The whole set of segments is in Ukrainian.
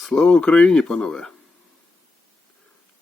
Слава Україні, панове!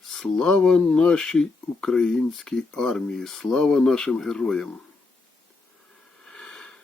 Слава нашій українській армії, слава нашим героям!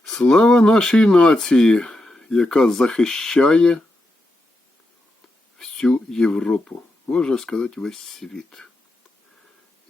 Слава нашій нації, яка захищає всю Європу, можна сказати, весь світ,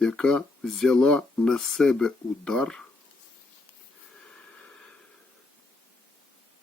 яка взяла на себе удар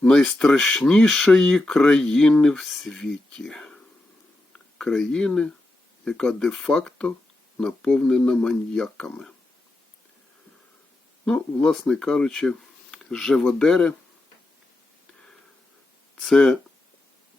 найстрашнішої країни в світі. Країни, яка де-факто наповнена маньяками. Ну, власне кажучи, Живодери це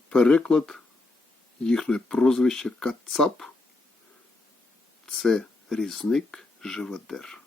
переклад їхнього прозвища Кацап. Це різник Живодер.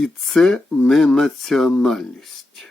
І це не національність,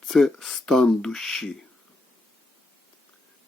це стан душі.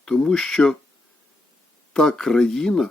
Тому що та країна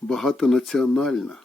багатонаціональна.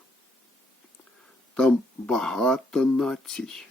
Там багато націй,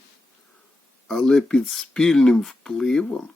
але під спільним впливом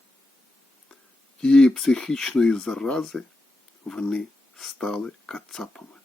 тієї психічної зарази вони стали кацапами.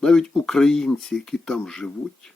Навіть українці, які там живуть,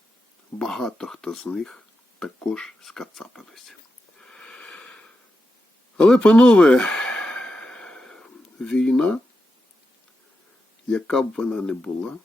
багато хто з них також скацапилися. Але, панове, війна, яка б вона не була,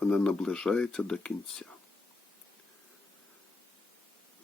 вона наближається до кінця.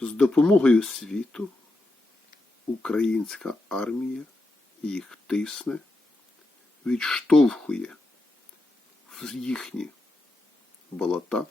З допомогою світу українська армія їх тисне, відштовхує в їхні болота,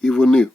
і вони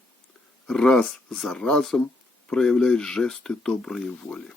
раз за разом проявляють жести доброї волі.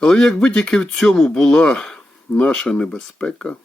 Але якби тільки в цьому була наша небезпека,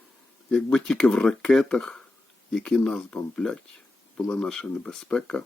якби тільки в ракетах, які нас бомблять, була наша небезпека,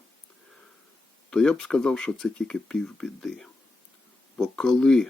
то я б сказав, що це тільки півбіди. Бо коли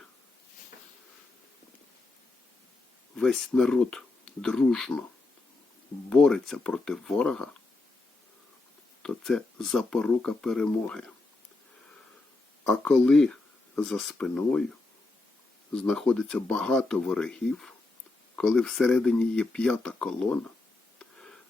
весь народ дружно бореться проти ворога, то це запорука перемоги. А коли за спиною знаходиться багато ворогів, коли всередині є п'ята колона,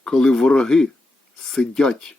коли вороги сидять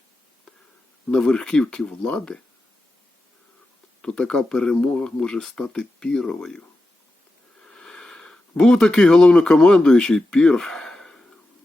на верхівці влади, то така перемога може стати піровою. Був такий головнокомандуючий пір,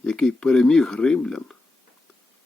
який переміг римлян,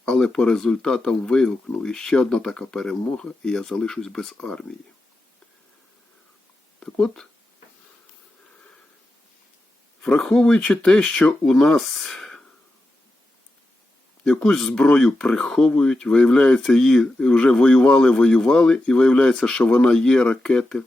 але по результатам вигукнув іще одна така перемога, і я залишусь без армії. Так от, Враховуючи те, що у нас якусь зброю приховують, виявляється, її вже воювали, воювали, і виявляється, що вона є ракети,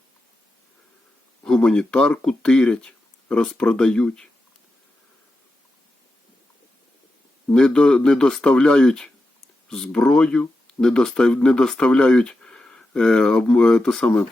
гуманітарку тирять, розпродають, не, до, не доставляють зброю, не, достав, не доставляють е, об, е, то саме,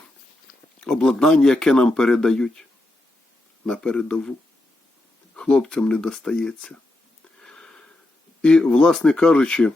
обладнання, яке нам передають на передову хлопцям не достається. І, власне кажучи,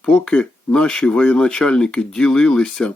поки наші воєначальники ділилися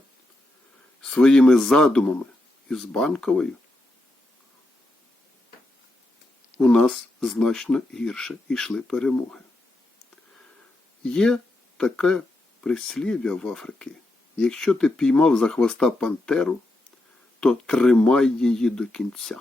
своїми задумами із банковою, у нас значно гірше йшли перемоги. Є таке прислів'я в Африці. Якщо ти піймав за хвоста пантеру, то тримай її до кінця.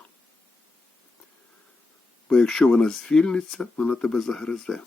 Бо якщо вона звільниться, вона тебе загризе.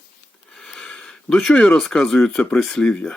До чого я розказую це прислів'я?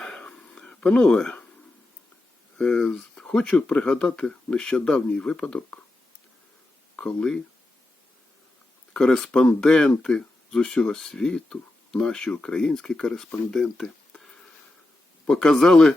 Панове, е, хочу пригадати нещодавній випадок, коли кореспонденти з усього світу, наші українські кореспонденти, показали,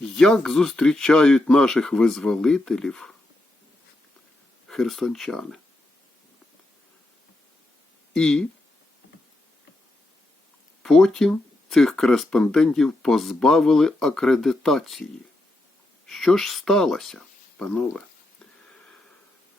як зустрічають наших визволителів херсончани. І потім цих кореспондентів позбавили акредитації. Що ж сталося, панове?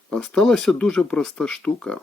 А сталася дуже проста штука.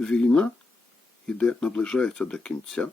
Війна іде, наближається до кінця.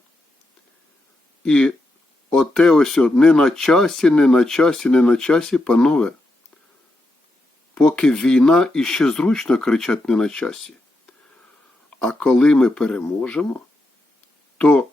І оте ось не на часі, не на часі, не на часі, панове, поки війна іще зручно кричать не на часі. А коли ми переможемо, то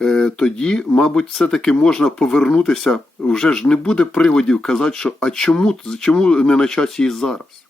е, тоді, мабуть, все-таки можна повернутися. Вже ж не буде приводів казати, що а чому, чому не на часі і зараз?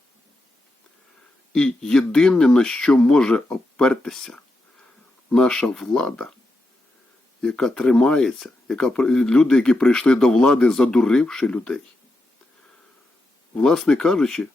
І єдине, на що може опертися наша влада, яка тримається, яка люди, які прийшли до влади, задуривши людей. Власне кажучи,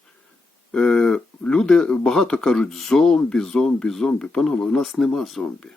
е, люди багато кажуть зомбі, зомбі, зомбі. Панове, у нас нема зомбі.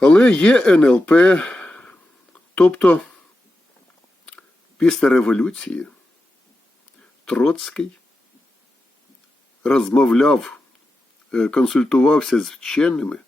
Але є НЛП, тобто після революції Троцький розмовляв, е, консультувався з вченими,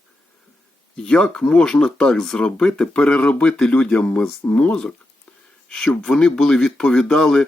як можна так зробити, переробити людям мозок, щоб вони були відповідали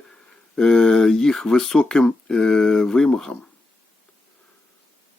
е, їх високим е, вимогам.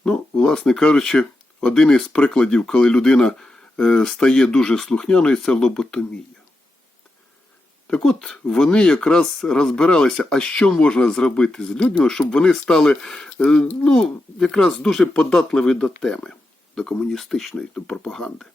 Ну, власне кажучи, один із прикладів, коли людина е, стає дуже слухняною, це лоботомія. Так от вони якраз розбиралися, а що можна зробити з людьми, щоб вони стали ну, якраз дуже податливі до теми, до комуністичної, пропаганди.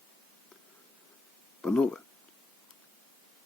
Панове,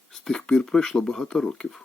з тих пір пройшло багато років.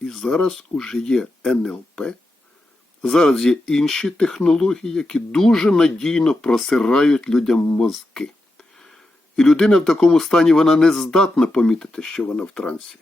І зараз уже є НЛП, зараз є інші технології, які дуже надійно просирають людям мозки. І людина в такому стані вона не здатна помітити, що вона в трансі.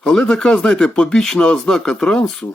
Але така, знаєте, побічна ознака трансу.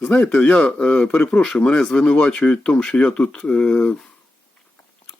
Знаєте, я е, перепрошую, мене звинувачують в тому, що я тут е,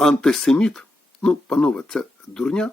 антисеміт. Ну, панове, це дурня.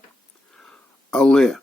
Але е,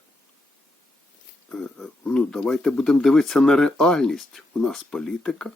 ну, давайте будемо дивитися на реальність. У нас політика,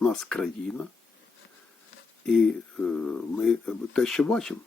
у нас країна. І е, ми те, що бачимо.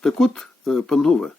Так от, е, панове,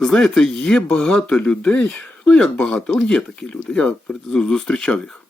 знаєте, є багато людей, ну як багато, але є такі люди, я зустрічав їх,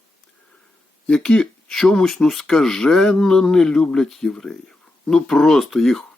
які чомусь ну скажено не люблять євреїв. Ну просто їх.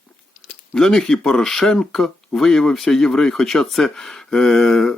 Для них і Порошенко виявився єврей, хоча це, е,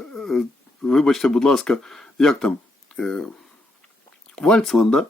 вибачте, будь ласка, як там, е, Вальцман, да?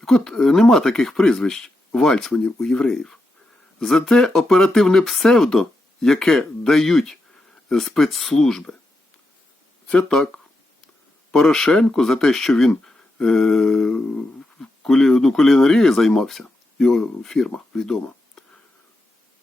Так от е, нема таких прізвищ Вальцманів у євреїв. Зате оперативне псевдо, яке дають е, спецслужби, це так. Порошенко за те, що він е, кулі, ну, кулінарією займався, його фірма відома,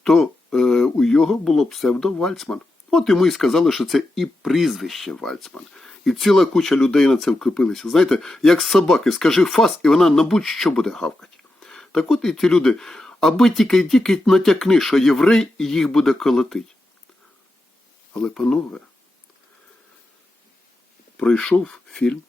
то е, у його було псевдо Вальцман. От йому і сказали, що це і прізвище Вальцман. І ціла куча людей на це вкріпилися. Знаєте, як собаки, скажи фас, і вона на будь-що буде гавкати. Так от і ті люди, аби тільки тільки натякни, що єврей, і їх буде колотить. Але, панове, пройшов фільм,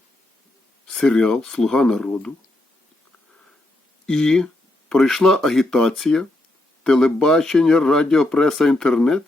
серіал Слуга народу, і пройшла агітація, телебачення, радіо, преса, інтернет.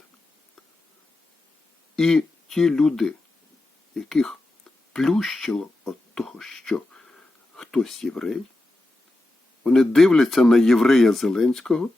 І ті люди, яких плющило від того, що хтось єврей, вони дивляться на єврея Зеленського,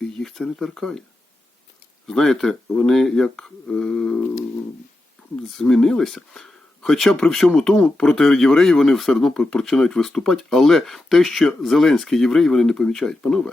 і їх це не торкає. Знаєте, вони як е, змінилися. Хоча при всьому тому проти євреїв вони все одно починають виступати, але те, що Зеленський єврей, вони не помічають. Панове,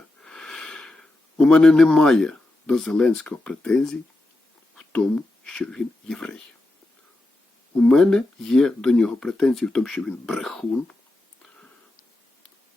у мене немає до Зеленського претензій в тому, що він єврей. У мене є до нього претензії в тому, що він брехун.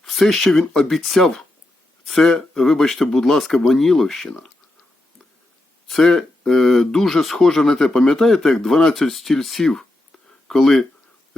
Все, що він обіцяв, це, вибачте, будь ласка, Маніловщина. Це е, дуже схоже на те, пам'ятаєте, як 12 стільців, коли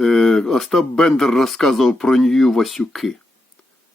е, Остап Бендер розказував про Нію Васюки.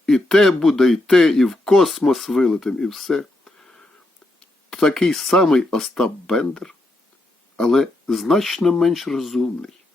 І те буде, і те, і в космос вилетим, і все. Такий самий Остап Бендер, але значно менш розумний.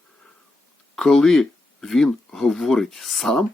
Коли він говорить сам,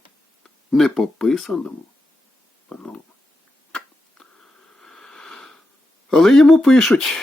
не по писаному, панове. Але йому пишуть.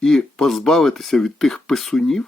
І позбавитися від тих писунів,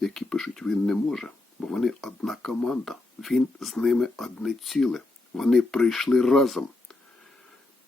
які пишуть, він не може, бо вони одна команда, він з ними одне ціле. Вони прийшли разом.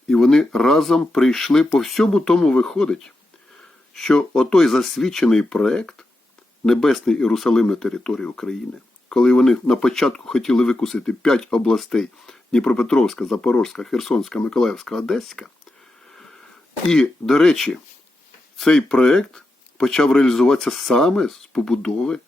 І вони разом прийшли по всьому тому виходить, що отой засвідчений проект Небесний Єрусалим на території України, коли вони на початку хотіли викусити п'ять областей Дніпропетровська, Запорозька, Херсонська, Миколаївська, Одеська. І, до речі, цей проект почав реалізуватися саме з побудови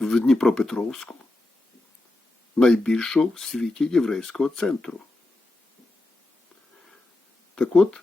в Дніпропетровську, найбільшого в світі єврейського центру. Так от,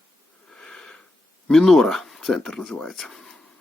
Мінора центр називається.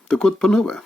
Так от, панове,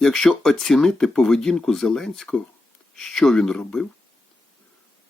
якщо оцінити поведінку Зеленського, що він робив,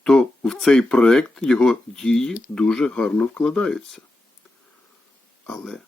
то в цей проект його дії дуже гарно вкладаються. Але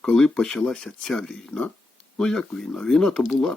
коли почалася ця війна, ну як війна? Війна то була.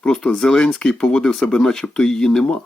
Просто Зеленський поводив себе, начебто її нема.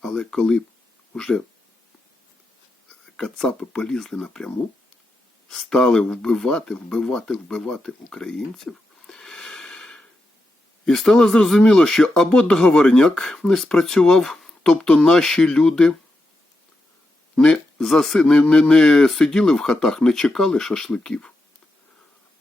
Але коли вже кацапи полізли напряму, стали вбивати, вбивати, вбивати українців, і стало зрозуміло, що або договорняк не спрацював, тобто наші люди не, заси, не, не, не сиділи в хатах, не чекали шашликів,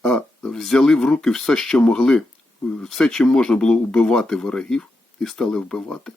а взяли в руки все, що могли, все, чим можна було вбивати ворогів, і стали вбивати.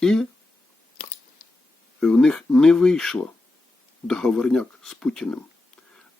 І в них не вийшло договорняк з Путіним.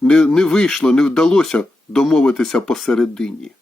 Не, не вийшло, не вдалося домовитися посередині.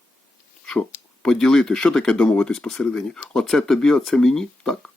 Що, поділити, що таке домовитись посередині? Оце тобі, оце мені? Так.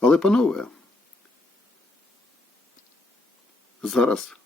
Але, панове, зараз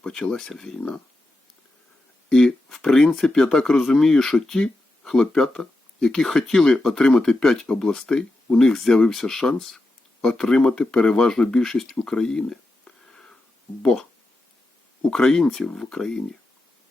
почалася війна. В принципі, я так розумію, що ті хлопята, які хотіли отримати 5 областей, у них з'явився шанс отримати переважну більшість України. Бо українців в Україні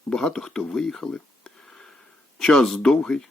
багато хто виїхали. Час довгий,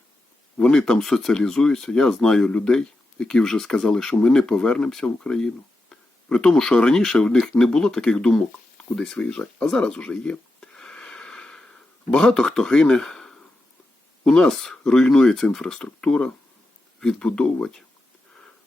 вони там соціалізуються. Я знаю людей, які вже сказали, що ми не повернемося в Україну. При тому, що раніше в них не було таких думок кудись виїжджати, а зараз вже є. Багато хто гине. У нас руйнується інфраструктура, відбудовувати.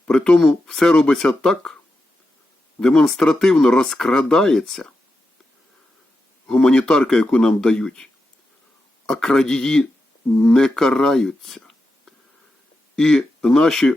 При тому все робиться так, демонстративно розкрадається гуманітарка, яку нам дають, а крадії не караються. І наші е,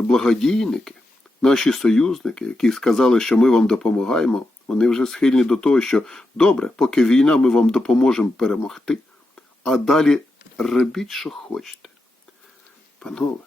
благодійники, наші союзники, які сказали, що ми вам допомагаємо, вони вже схильні до того, що добре, поки війна, ми вам допоможемо перемогти, а далі робіть, що хочете. Панове,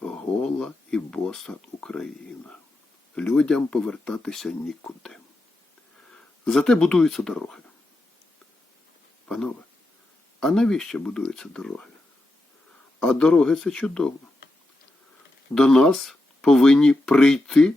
гола і боса Україна. Людям повертатися нікуди. Зате будуються дороги. Панове, а навіщо будуються дороги? А дороги це чудово. До нас повинні прийти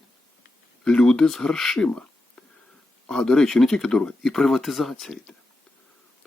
люди з грошима. А, до речі, не тільки дороги, і приватизація йде.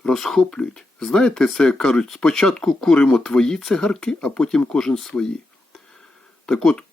Розхоплюють. Знаєте, це кажуть, спочатку куримо твої цигарки, а потім кожен свої. Так от,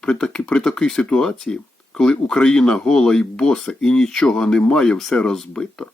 при, такі, при такій ситуації, коли Україна гола і боса і нічого немає, все розбито,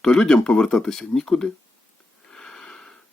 то людям повертатися нікуди.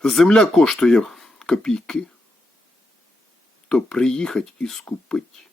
Земля коштує копійки, то приїхать і скупить.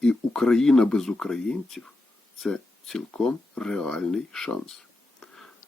І Україна без українців це цілком реальний шанс.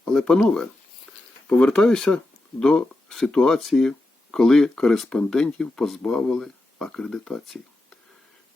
Але, панове, повертаюся до ситуації, коли кореспондентів позбавили акредитації.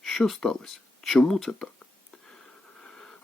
Що сталося? Чому це так?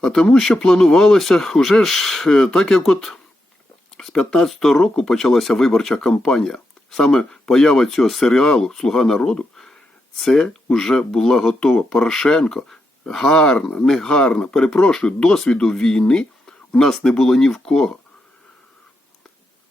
А тому, що планувалося уже ж е, так, як от з 15-го року почалася виборча кампанія. Саме поява цього серіалу Слуга народу це вже була готова. Порошенко гарна, негарна, перепрошую, досвіду війни у нас не було ні в кого.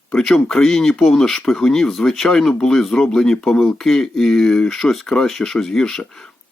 Причому в країні повно шпигунів, звичайно, були зроблені помилки і щось краще, щось гірше.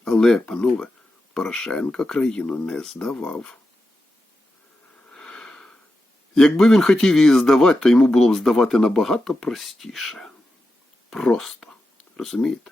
Але, панове, Порошенко країну не здавав. Якби він хотів її здавати, то йому було б здавати набагато простіше. Просто. Розумієте?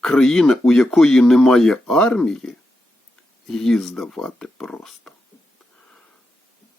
Країна, у якої немає армії, її здавати просто.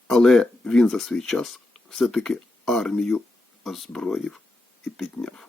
Але він за свій час все-таки армію озброїв і підняв.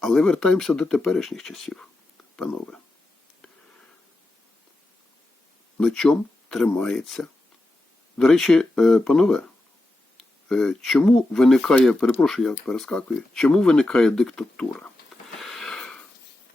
Але вертаємося до теперішніх часів, панове. На чому тримається? До речі, е, панове, е, чому виникає, перепрошую, я перескакую, чому виникає диктатура?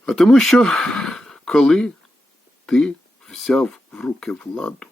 А тому що коли ти взяв в руки владу,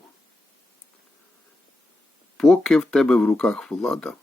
поки в тебе в руках влада,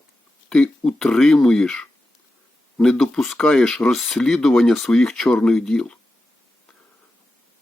ти утримуєш, не допускаєш розслідування своїх чорних діл.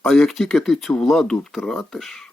А як тільки ти цю владу втратиш,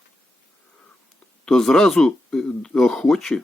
то зразу е, охочі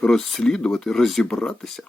розслідувати, розібратися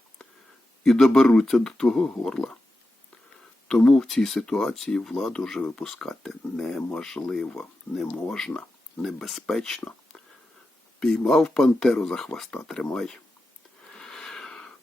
і доберуться до твого горла. Тому в цій ситуації владу вже випускати неможливо, не можна, небезпечно. Піймав пантеру за хвоста, тримай.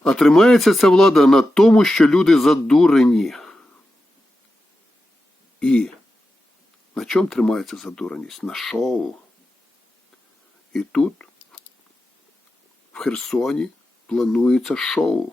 А тримається ця влада на тому, що люди задурені. І на чому тримається задуреність? На шоу. І тут, в Херсоні, планується шоу.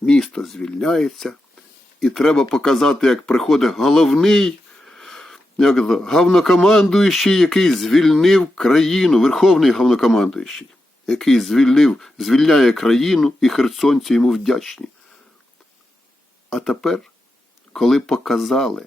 Місто звільняється, і треба показати, як приходить головний як це, гавнокомандуючий, який звільнив країну, верховний гавнокомандуючий, який звільнив, звільняє країну, і херсонці йому вдячні. А тепер, коли показали,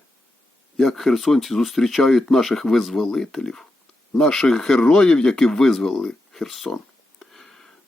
як херсонці зустрічають наших визволителів, наших героїв, які визволили Херсон,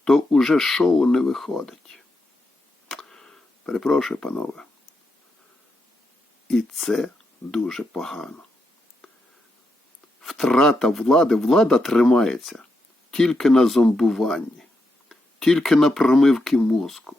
то уже шоу не виходить. Перепрошую, панове. І це дуже погано. Втрата влади, влада тримається тільки на зомбуванні, тільки на промивки мозку.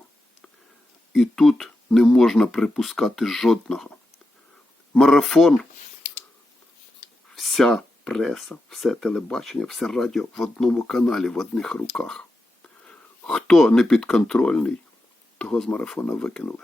І тут не можна припускати жодного. Марафон, вся преса, все телебачення, все радіо в одному каналі, в одних руках. Хто не підконтрольний, того з марафона викинули.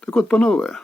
Так от, панове,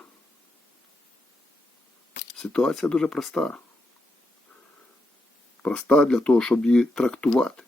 ситуація дуже проста. Проста для того, щоб її трактувати.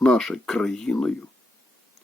Нашою країною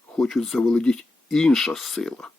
хочуть заволодіти інша сила.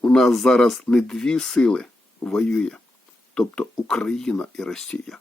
У нас зараз не дві сили воює, тобто Україна і Росія.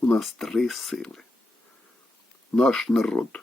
У нас три сили. Наш народ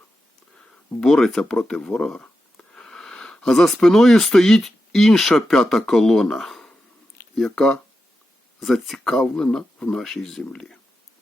бореться проти ворога. А за спиною стоїть інша п'ята колона, яка зацікавлена в нашій землі.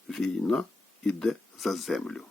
Війна іде за землю.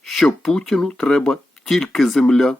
Що Путіну треба тільки земля,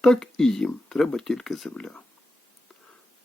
так і їм треба тільки земля.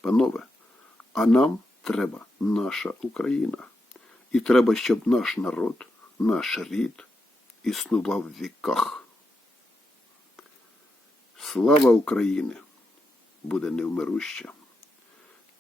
Панове, а нам треба наша Україна. І треба, щоб наш народ, наш рід існував в віках. Слава України буде невмируща.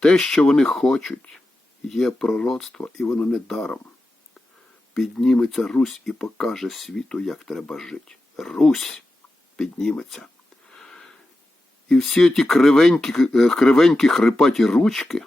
Те, що вони хочуть, є пророцтво, і воно не даром. Підніметься Русь і покаже світу, як треба жити. Русь підніметься. І всі ті кривенькі, е, кривенькі хрипаті ручки,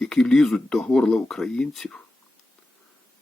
які лізуть до горла українців,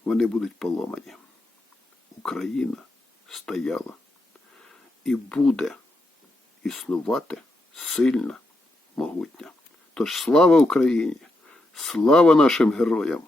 вони будуть поломані. Україна стояла і буде існувати сильна, могутня. Тож слава Україні! Слава нашим героям!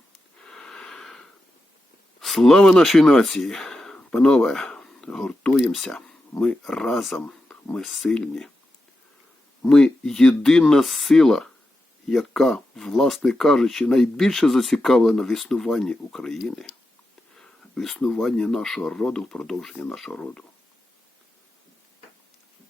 Слава нашій нації! Панове, гуртуємося, ми разом, ми сильні. Ми єдина сила, яка, власне кажучи, найбільше зацікавлена в існуванні України, в існуванні нашого роду, в продовженні нашого роду.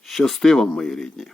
Щасти вам, мої рідні,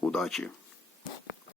удачі!